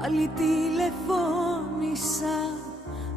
Πάλι τηλεφώνησα.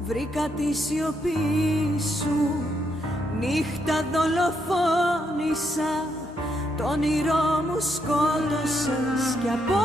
Βρήκα τη σιωπή σου Νύχτα δολοφόνησα. Το όνειρό μου σκότωσες Κι απόψε.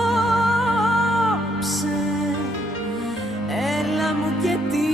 Έλα μου και τη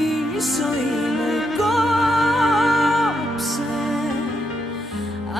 ζωή μου κόψε.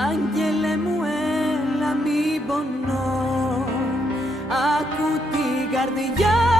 Άγγελε μου έλα μην πονώ. Άκου την καρδιά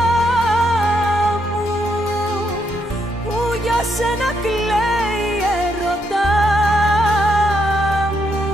σένα κλαίει ερωτά μου.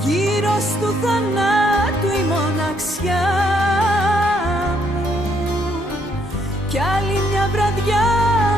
Γύρω στου θανάτου η μοναξιά μου. Κι άλλη μια βραδιά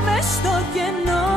μες στο κενό.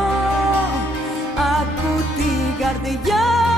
Άκου την καρδιά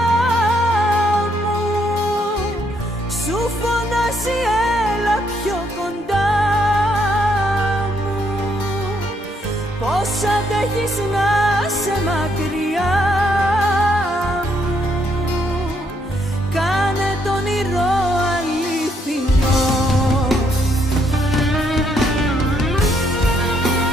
yesin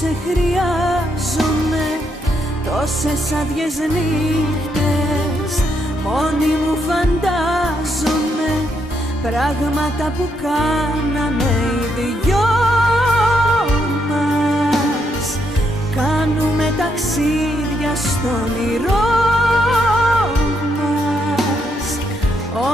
σε χρειάζομαι Τόσες άδειες νύχτες Μόνη μου φαντάζομαι. Πράγματα που κάναμε οι δυο μας. Κάνουμε ταξίδια στον όνειρό μας.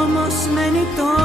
Όμως μένει το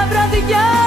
μια βραδιά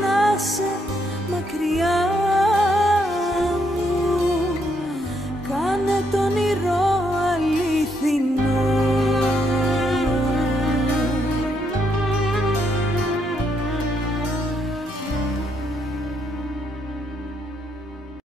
nasce uma criança.